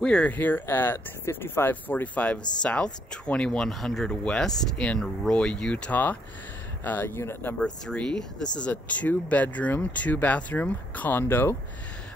We are here at 5545 South, 2100 West in Roy, Utah, uh, unit number three. This is a two bedroom, two bathroom condo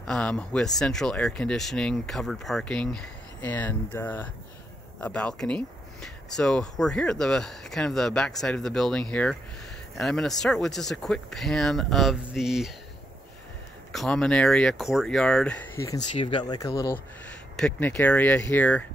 um, with central air conditioning, covered parking, and uh, a balcony. So we're here at the kind of the back side of the building here, and I'm going to start with just a quick pan of the common area courtyard. You can see you've got like a little picnic area here.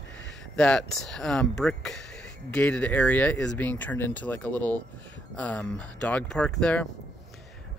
That um, brick gated area is being turned into like a little um, dog park there.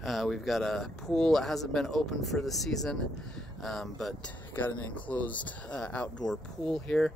Uh, we've got a pool that hasn't been open for the season, um, but got an enclosed uh, outdoor pool here.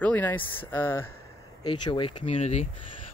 Really nice uh, HOA community.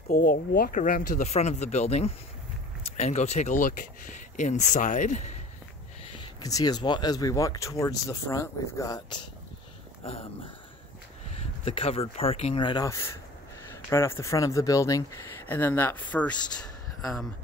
But we'll walk around to the front of the building and go take a look inside. You can see as, as we walk towards the front, we've got um, the covered parking right off right off the front of the building. And then that first um,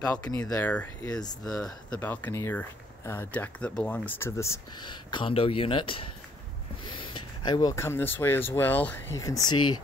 balcony there is the the balcony or uh, deck that belongs to this condo unit. I will come this way as well. You can see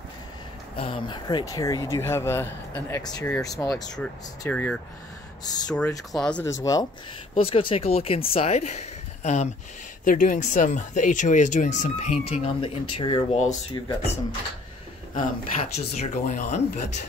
um, right here you do have a an exterior small exterior storage closet as well. Let's go take a look inside um, they're doing some, the HOA is doing some painting on the interior walls, so you've got some um, patches that are going on, but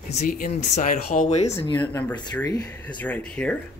you can see inside hallways in unit number three is right here.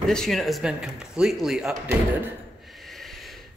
This unit has been completely updated.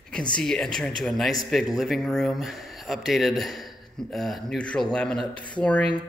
You can see you enter into a nice big living room, updated uh, neutral laminate flooring,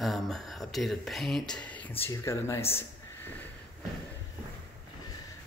um, updated paint. You can see you've got a nice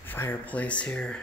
fireplace here.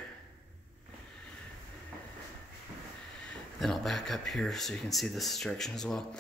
Then I'll back up here so you can see this direction as well.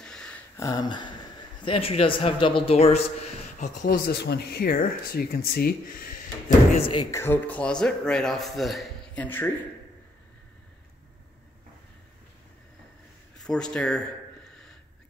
Um, the entry does have double doors. I'll close this one here so you can see there is a coat closet right off the entry. Forced air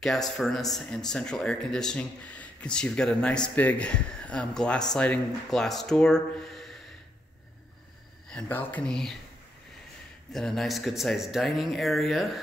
gas furnace and central air conditioning. You can see you've got a nice big um, glass sliding glass door and balcony. Then a nice good sized dining area.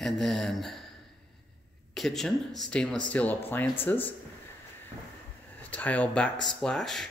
And then kitchen, stainless steel appliances, tile backsplash,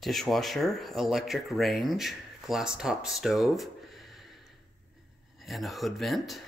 dishwasher, electric range, glass top stove, and a hood vent.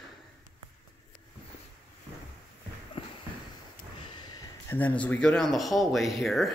And then as we go down the hallway here,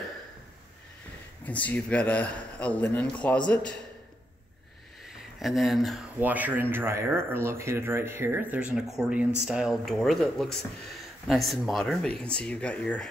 you can see you've got a, a linen closet. And then washer and dryer are located right here. There's an accordion style door that looks nice and modern, but you can see you've got your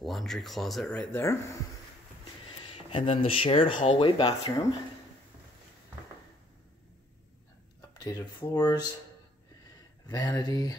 laundry closet right there. And then the shared hallway bathroom. Updated floors, vanity,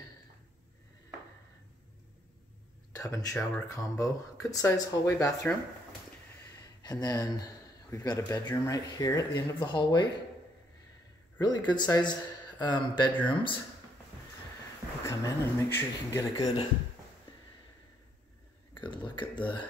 tub and shower combo. Good size hallway bathroom. And then we've got a bedroom right here at the end of the hallway. Really good size um, bedrooms. We'll come in and make sure you can get a good, good look at the,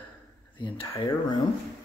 the entire room.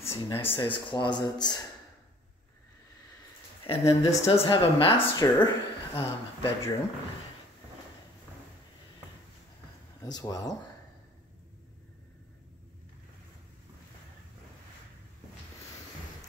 See nice size closets. And then this does have a master um, bedroom as well.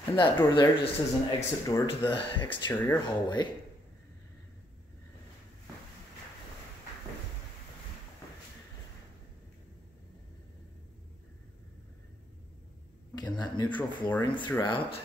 And that door there just is an exit door to the exterior hallway. Neutral flooring throughout.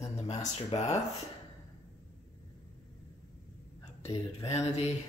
then the master bath updated vanity,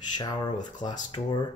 shower with glass door.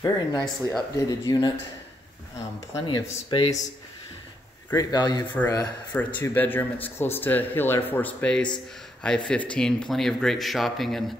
Very nicely updated unit, um, plenty of space. Great value for a for a two bedroom. It's close to Hill Air Force Base, I-15. Plenty of great shopping and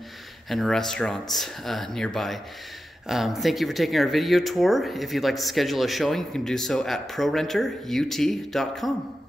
and restaurants uh, nearby. Um, thank you for taking our video tour. If you'd like to schedule a showing, you can do so at prorenterut.com.